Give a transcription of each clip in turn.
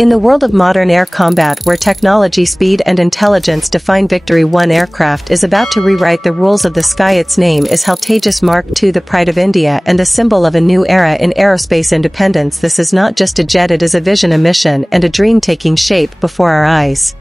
In the world of modern air combat where technology speed and intelligence define victory one aircraft is about to rewrite the rules of the sky its name is HAL Mark II the pride of India and the symbol of a new era in aerospace independence this is not just a jet it is a vision a mission and a dream taking shape before our eyes.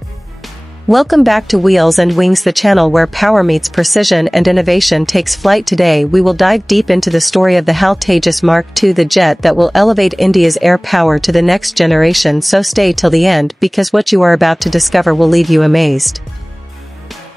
Welcome back to Wheels and Wings the channel where power meets precision and innovation takes flight today we will dive deep into the story of the HAL Tejas Mark II the jet that will elevate India's air power to the next generation so stay till the end because what you are about to discover will leave you amazed.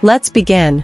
Let's begin.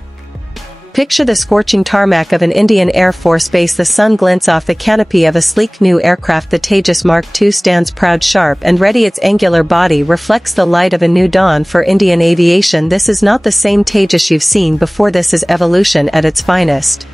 Picture the scorching tarmac of an Indian Air Force base the sun glints off the canopy of a sleek new aircraft. The Tejas Mark II stands proud sharp and ready. Its angular body reflects the light of a new dawn for Indian aviation. This is not the same Tejas you've seen before. This is evolution at its finest.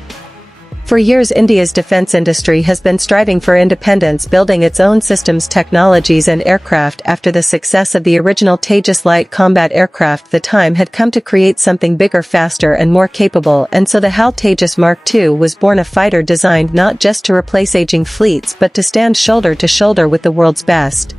For years India's defense industry has been striving for independence building its own systems technologies and aircraft after the success of the original Tejas light combat aircraft the time had come to create something bigger faster and more capable and so the HAL Tejas Mark II was born a fighter designed not just to replace aging fleets but to stand shoulder to shoulder with the world's best.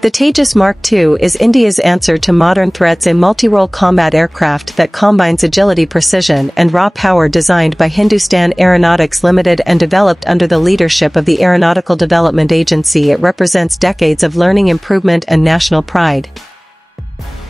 The Tejas Mark II is India's answer to modern threats a multi-role combat aircraft that combines agility precision and raw power designed by Hindustan Aeronautics Limited and developed under the leadership of the Aeronautical Development Agency it represents decades of learning improvement and national pride.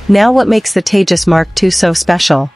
Now what makes the Tejas Mark II so special?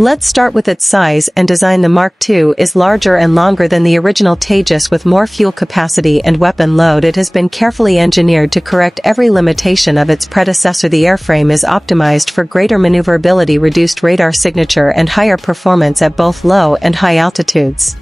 Let's start with its size and design. The Mark II is larger and longer than the original Tejas with more fuel capacity and weapon load. It has been carefully engineered to correct every limitation of its predecessor. The airframe is optimized for greater maneuverability reduced radar signature and higher performance at both low and high altitudes.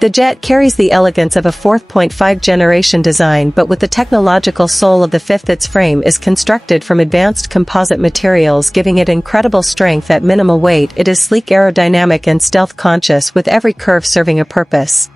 The jet carries the elegance of a 4.5 generation design but with the technological soul of the fifth its frame is constructed from advanced composite materials giving it incredible strength at minimal weight it is sleek aerodynamic and stealth conscious with every curve serving a purpose.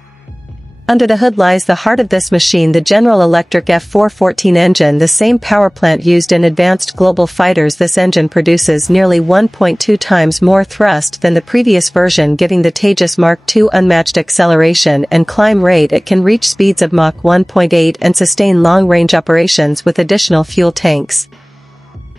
Under the hood lies the heart of this machine the General Electric F414 engine the same power plant used in advanced global fighters this engine produces nearly 1.2 times more thrust than the previous version giving the Tejas Mark II unmatched acceleration and climb rate it can reach speeds of Mach 1.8 and sustain long-range operations with additional fuel tanks.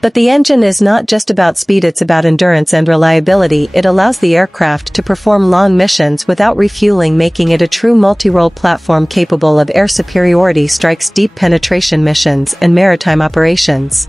But the engine is not just about speed it's about endurance and reliability it allows the aircraft to perform long missions without refueling making it a true multi-role platform capable of air superiority strikes deep penetration missions and maritime operations.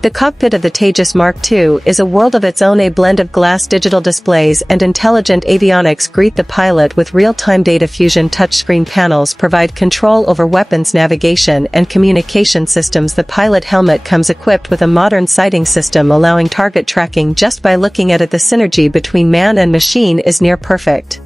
The cockpit of the Tejas Mark II is a world of its own a blend of glass digital displays and intelligent avionics. Greet the pilot with real-time data fusion. Touchscreen panels provide control over weapons navigation and communication systems. The pilot helmet comes equipped with a modern sighting system allowing target tracking. Just by looking at it the synergy between man and machine is near perfect.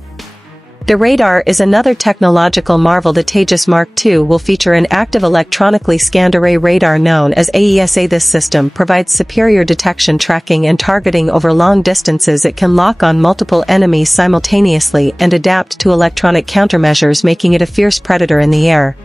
The radar is another technological marvel the Tejas Mark II will feature an active electronically scanned array radar known as AESA this system provides superior detection tracking and targeting over long distances it can lock on multiple enemies simultaneously and adapt to electronic countermeasures making it a fierce predator in the air.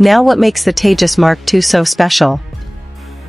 Now what makes the Tejas Mark II so special?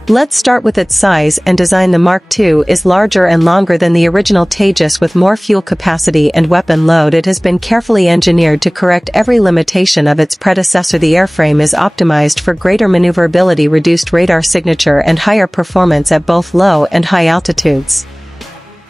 Let's start with its size and design. The Mark II is larger and longer than the original Tejas with more fuel capacity and weapon load. It has been carefully engineered to correct every limitation of its predecessor. The airframe is optimized for greater maneuverability reduced radar signature and higher performance at both low and high altitudes.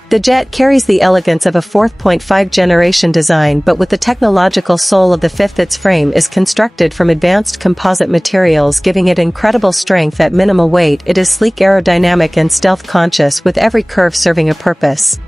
The jet carries the elegance of a 4.5 generation design but with the technological soul of the fifth its frame is constructed from advanced composite materials giving it incredible strength at minimal weight it is sleek aerodynamic and stealth conscious with every curve serving a purpose.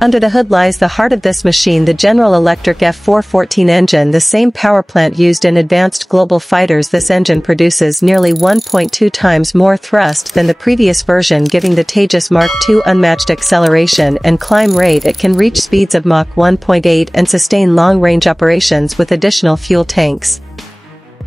Under the hood lies the heart of this machine the General Electric F414 engine the same power plant used in advanced global fighters this engine produces nearly 1.2 times more thrust than the previous version giving the Tejas Mark II unmatched acceleration and climb rate it can reach speeds of Mach 1.8 and sustain long-range operations with additional fuel tanks.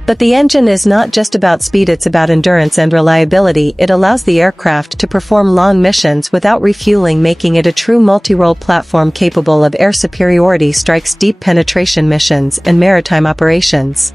But the engine is not just about speed it's about endurance and reliability it allows the aircraft to perform long missions without refueling making it a true multi-role platform capable of air superiority strikes deep penetration missions and maritime operations.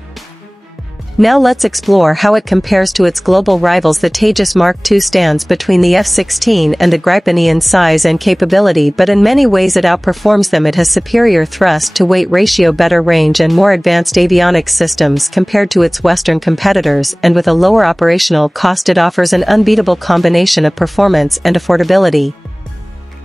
Now let's explore how it compares to its global rivals. The Tejas Mark II stands between the F-16 and the Gripen in size and capability but in many ways it outperforms them. It has superior thrust-to-weight ratio better range and more advanced avionics systems compared to its Western competitors and with a lower operational cost it offers an unbeatable combination of performance and affordability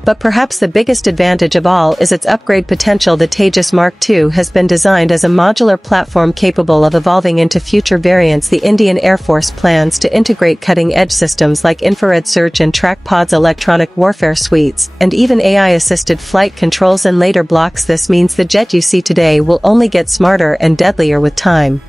but perhaps the biggest advantage of all is its upgrade potential. The Tejas Mark II has been designed as a modular platform capable of evolving into future variants. The Indian Air Force plans to integrate cutting-edge systems like infrared search and track pods electronic warfare suites, and even AI-assisted flight controls and later blocks. This means the jet you see today will only get smarter and deadlier with time.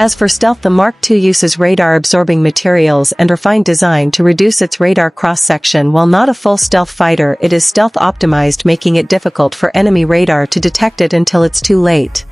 As for stealth the Mark II uses radar-absorbing materials and refined design to reduce its radar cross-section while not a full stealth fighter it is stealth-optimized making it difficult for enemy radar to detect it until it's too late.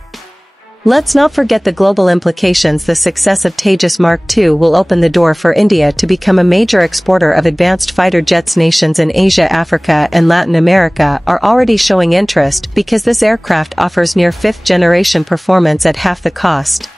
Let's not forget the global implications the success of Tejas Mark II will open the door for India to become a major exporter of advanced fighter jets nations in Asia Africa and Latin America are already showing interest because this aircraft offers near fifth-generation performance at half the cost.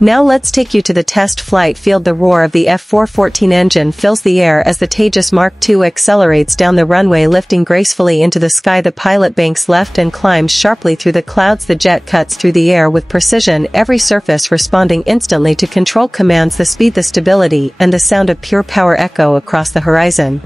Now let's take you to the test flight field. The roar of the F-414 engine fills the air as the Tejas Mark II accelerates down the runway lifting gracefully into the sky. The pilot banks left and climbs sharply through the clouds. The jet cuts through the air with precision every surface responding instantly to control commands the speed the stability and the sound of pure power echo across the horizon.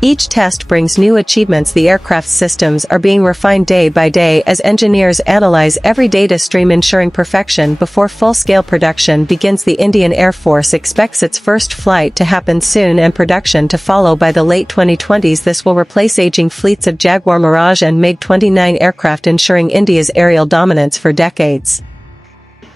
Each test brings new achievements. The aircraft's systems are being refined day by day as engineers analyze every data stream ensuring perfection before full-scale production begins. The Indian Air Force expects its first flight to happen soon and production to follow by the late 2020s this will replace aging fleets of Jaguar Mirage and MiG-29 aircraft ensuring India's aerial dominance for decades.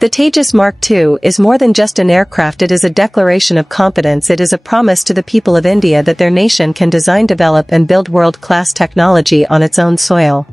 The Tejas Mark II is more than just an aircraft it is a declaration of competence it is a promise to the people of India that their nation can design develop and build world-class technology on its own soil.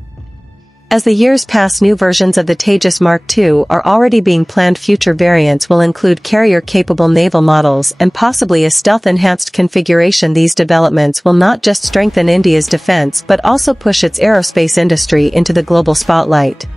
As the years pass new versions of the Tejas Mark II are already being planned future variants will include carrier-capable naval models and possibly a stealth-enhanced configuration these developments will not just strengthen India's defense but also push its aerospace industry into the global spotlight.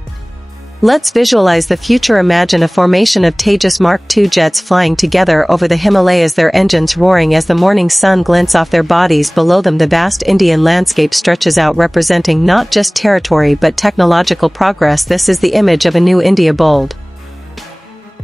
Let's visualize the future imagine a formation of Tejas Mark II jets flying together over the Himalayas their engines roaring as the morning sun glints off their bodies below them the vast Indian landscape stretches out representing not just territory but technological progress this is the image of a new India bold.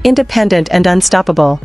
Independent and unstoppable.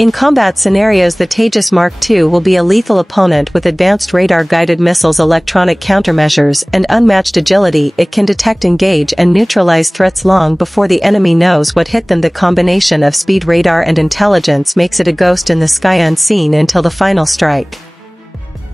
In combat scenarios the Tejas Mark II will be a lethal opponent with advanced radar-guided missiles electronic countermeasures and unmatched agility it can detect engage and neutralize threats long before the enemy knows what hit them the combination of speed radar and intelligence makes it a ghost in the sky unseen until the final strike.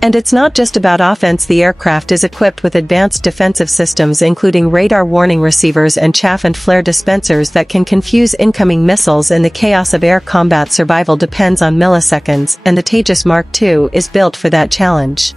And it's not just about offense the aircraft is equipped with advanced defensive systems including radar warning receivers and chaff and flare dispensers that can confuse incoming missiles and the chaos of air combat survival depends on milliseconds and the Tejas Mark II is built for that challenge.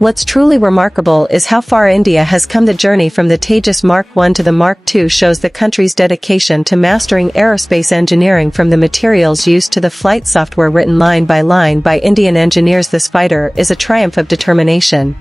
What's truly remarkable is how far India has come the journey from the Tejas Mark I to the Mark II shows the country's dedication to mastering aerospace engineering from the materials used to the flight software written line by line by Indian engineers this fighter is a triumph of determination.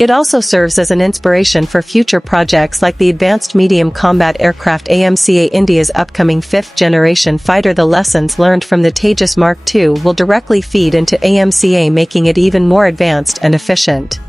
It also serves as an inspiration for future projects like the Advanced Medium Combat Aircraft AMCA India's upcoming fifth-generation fighter the lessons learned from the Tejas Mark II will directly feed into AMCA making it even more advanced and efficient.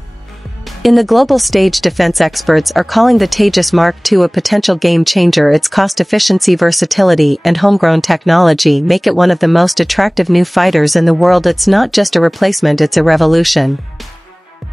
In the global stage defense experts are calling the Tejas Mark II a potential game changer its cost efficiency versatility and homegrown technology make it one of the most attractive new fighters in the world it's not just a replacement it's a revolution.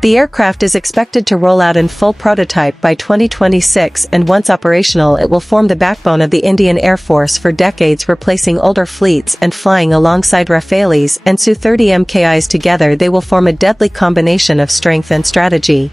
The aircraft is expected to roll out in full prototype by 2026 and once operational it will form the backbone of the Indian Air Force for decades replacing older fleets and flying alongside Rafales and Su-30 MKIs together they will form a deadly combination of strength and strategy.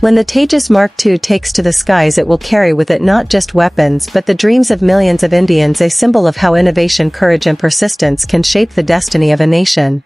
When the Tejas Mark II takes to the skies it will carry with it not just weapons but the dreams of millions of Indians a symbol of how innovation courage and persistence can shape the destiny of a nation.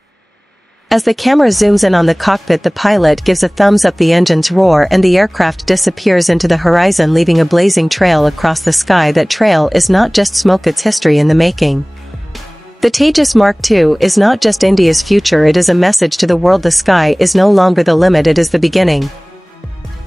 As the camera zooms in on the cockpit the pilot gives a thumbs up the engines roar and the aircraft disappears into the horizon leaving a blazing trail across the sky that trail is not just smoke it's history in the making. The Tejas Mark II is not just India's future it is a message to the world the sky is no longer the limit it is the beginning.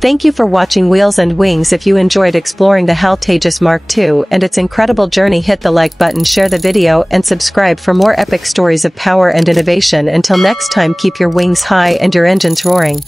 Thank you for watching Wheels and Wings if you enjoyed exploring the HAL Mark II and its incredible journey hit the like button share the video and subscribe for more epic stories of power and innovation until next time keep your wings high and your engines roaring.